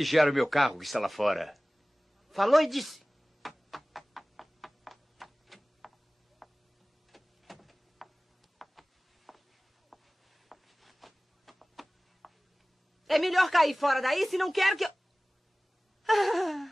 Gera o meu carro que está lá fora. Falou e disse. É melhor cair fora daí se não quer que eu. Ah.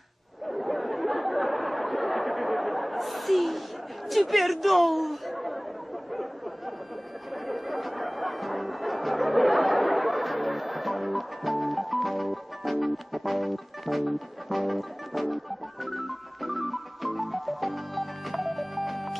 Sim, te perdoo.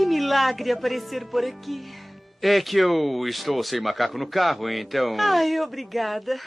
Que milagre aparecer por aqui. É que eu estou sem macaco no carro, então. Ai, obrigada.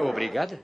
Obrigada?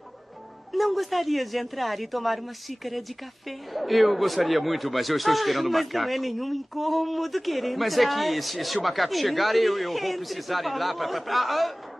Não gostaria de entrar e tomar uma xícara de café? Eu gostaria muito, mas eu estou esperando ah, o macaco. Mas não é nenhum incômodo querer Mas é que se, se o macaco entre, chegar, eu, eu vou precisar ir lá para... Ah, ah.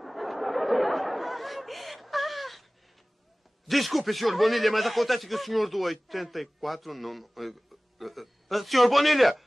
Desculpe, senhor Bonilha, mas acontece que o senhor do 84 não... Uh, senhor Bonilha!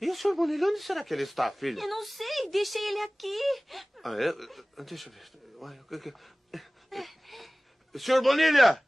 E o senhor Bonilha, onde será que ele está, filha? Eu não sei, deixei ele aqui. Ah, é? Deixa eu ver. Senhor Bonilha!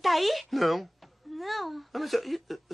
Tá aí? Não. Não. Ah, mas,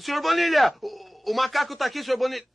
senhor Bonilha! O, o macaco está aqui, senhor Bonilha.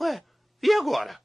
Ué, e agora?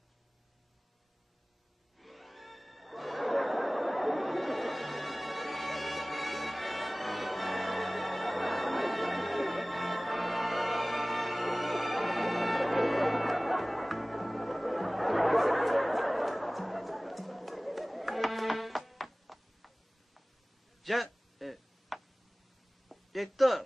Hector.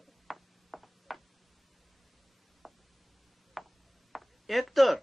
Hector.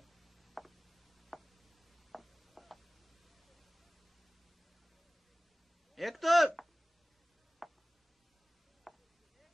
Hector.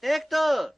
Hector.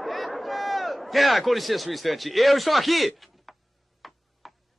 Hector! É, com licença um instante. Eu estou aqui!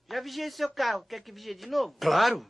Já vigiei seu carro. Quer que vigie de novo? Claro.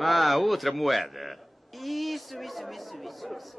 Ah, outra moeda. Isso, isso, isso, isso, isso.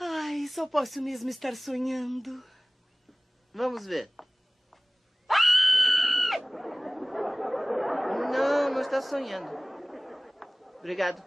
Ai, só posso mesmo estar sonhando. Vamos ver. Não, não está sonhando. Obrigado.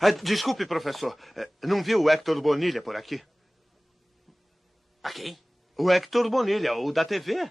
Ah, desculpe, professor. É, não viu o Hector Bonilha por aqui? A quem? O Hector Bonilha, o da TV.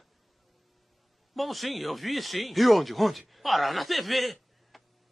Bom, sim, eu vi, sim. E onde? Onde? Ora, na TV.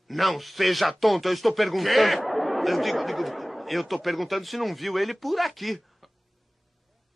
Não seja tonto, eu estou perguntando. Quê? Eu digo, digo, eu estou perguntando se não viu ele por aqui.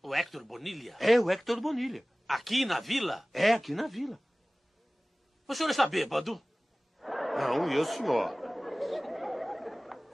O Hector Bonilha? É, o Hector Bonilha. Aqui na vila? É, aqui na vila. O senhor está bêbado? Não, e o senhor?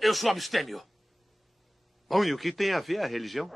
Eu sou abstêmio. Bom, e o que tem a ver a religião?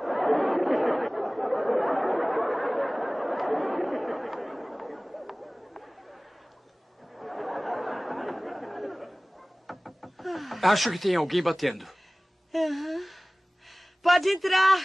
Acho que tem alguém batendo. Uhum. Pode entrar.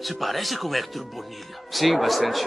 Se parece com Hector Bonilha. Sim, bastante.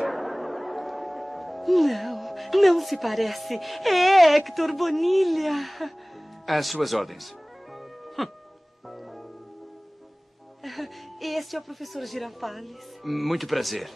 Não, se parece. É Hector Bonilha. Às suas ordens. Este é o professor Girafales. Muito prazer.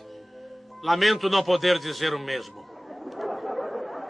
Lamento não poder dizer o mesmo.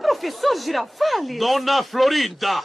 Professor Girafales? Dona Florinda!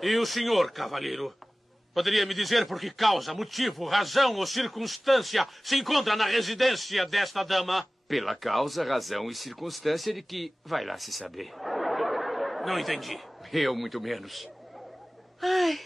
E o senhor, cavalheiro? Poderia me dizer por que causa, motivo, razão ou circunstância se encontra na residência desta dama? Pela causa, razão e circunstância de que vai lá se saber. Não entendi. Eu, muito menos. Ai,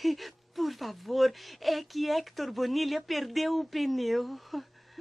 por favor, é que Hector Bonilha perdeu o pneu.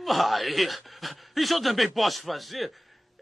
Ai, isso eu também posso fazer.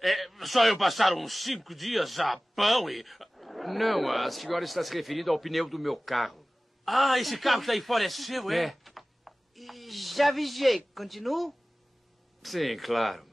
É só eu passar uns cinco dias a pão e. Não, a senhora está se referindo ao pneu do meu carro. Ah, esse carro que está aí fora é seu, é? é? Já vigiei. Continuo? Sim, claro.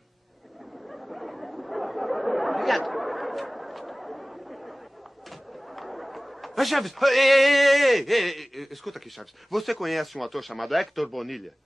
Chaves, ei, ei, ei, escuta aqui, Chaves. Você conhece um ator chamado Hector Bonilha?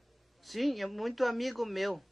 Sim, é muito amigo meu.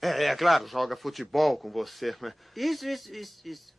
É, é claro, joga futebol com você, né? Isso, isso, isso, isso.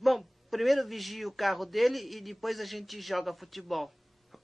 Bom, primeiro vigia o carro dele e depois a gente joga futebol.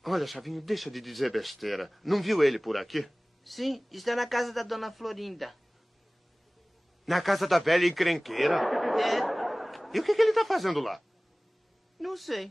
Olha, Chavinho, deixa de dizer besteira. Não viu ele por aqui? Sim, está na casa da dona Florinda. Na casa da velha encrenqueira. É, E o que, que ele tá fazendo lá? Não sei.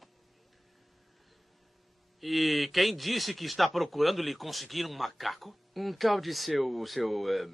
E quem disse que está procurando lhe conseguir um macaco? Um tal de seu. seu. eh,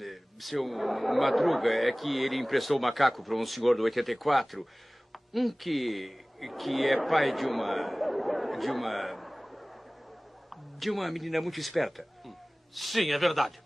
eh, seu Madruga é que ele emprestou o macaco para um senhor do 84. Um que. que é pai de uma. de uma. de uma menina muito esperta. Sim, é verdade.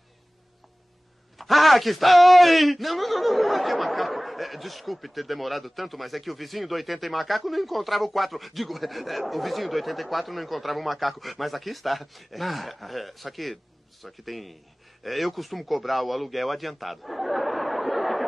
Ah, aqui está! Não, não, não, não, não, aqui é macaco. É, desculpe ter demorado tanto, mas é que o vizinho do 80 e macaco não encontrava o 4. Digo, é, o vizinho do 84 não encontrava o macaco, mas aqui está. É, Ah. é, só que. Só que tem. é, eu costumo cobrar o aluguel adiantado.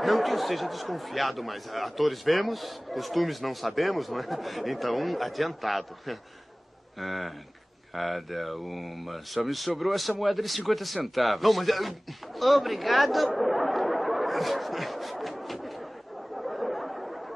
Não que eu seja desconfiado, mas atores vemos, costumes não sabemos, não é? Então, adiantado. Ah, cada uma. Só me sobrou essa moeda de 50 centavos. Não, mas. é, Obrigado.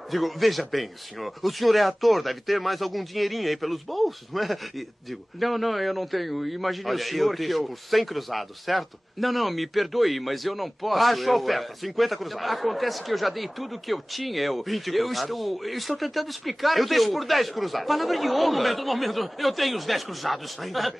Digo, veja bem, senhor. O senhor é ator, deve ter mais algum dinheirinho aí pelos bolsos, não é? E, digo, Não, não, eu não tenho. Imagine olha, o senhor eu que deixo eu. por 100 cruzados, certo? Não, não, me perdoe, mas eu não posso. Baixa a eu, oferta, eh, 50 cruzados. Acontece que eu já dei tudo o que eu tinha. Eu, 20 eu cruzados? estou, eu estou tentando explicar. Eu que deixo por 10 cruzados. Palavra de Um honra. momento, um momento. Eu tenho os dez cruzados. Ainda.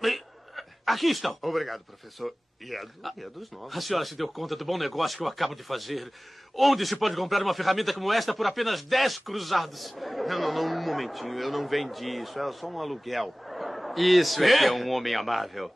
Bem, Aqui estão. Obrigado, professor. E é, do- e é dos novos. A senhora se deu conta do bom negócio que eu acabo de fazer. Onde se pode comprar uma ferramenta como esta por apenas 10 cruzados? Não, não, não, um momentinho. Eu não vendi isso. É só um aluguel. Isso é Quê? que é um homem amável.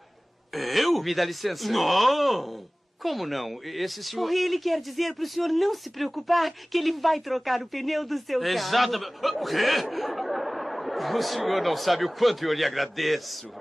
Eu? Me dá licença. Não! Como não? Esse O senhor. ele quer dizer para o senhor não se preocupar que ele vai trocar o pneu do seu carro. Exatamente. O quê? O senhor não sabe o quanto eu lhe agradeço.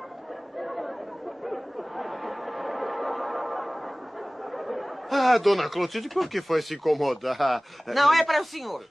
Ah, dona Clotilde, por que foi se incomodar? Não é para o senhor.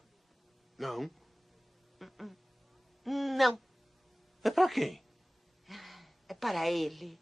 Não? Não. É pra quem? É para ele.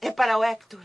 É para o Hector.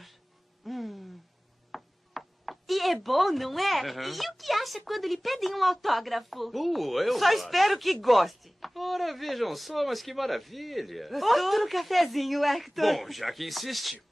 E é bom, não é? Aham. E o que acha quando lhe pedem um autógrafo? Uh, eu. Só espero que goste. Ora, vejam só, mas que maravilha. Outro cafezinho, Hector. Bom, já que insiste.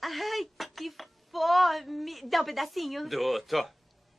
Ai, que fome. Dá um pedacinho? Doutor.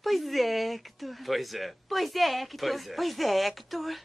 Pois é, Hector. Pois é, Pois é, Hector. pois é. Pois é, Hector.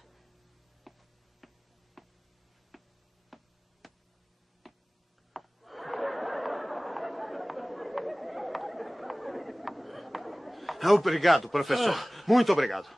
Ah, Obrigado, professor. Muito obrigado.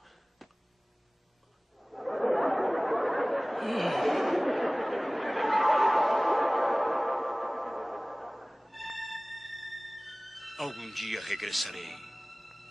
Algum dia regressarei.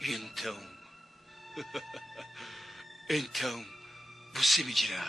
E então. então, você me dirá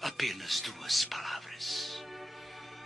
apenas duas palavras.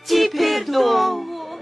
Te perdoo.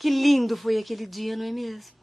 Que lindo foi aquele dia, não é mesmo?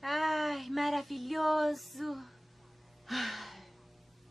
Ai, maravilhoso.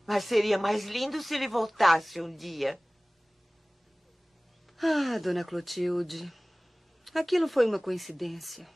Mas seria mais lindo se ele voltasse um dia. Ah, dona Clotilde. Aquilo foi uma coincidência.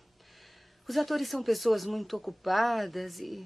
Os atores são pessoas muito ocupadas e.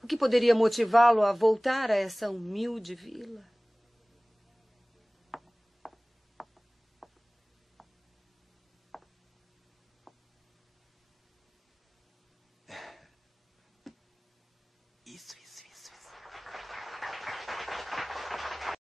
O que poderia motivá-lo a voltar a essa humilde vila?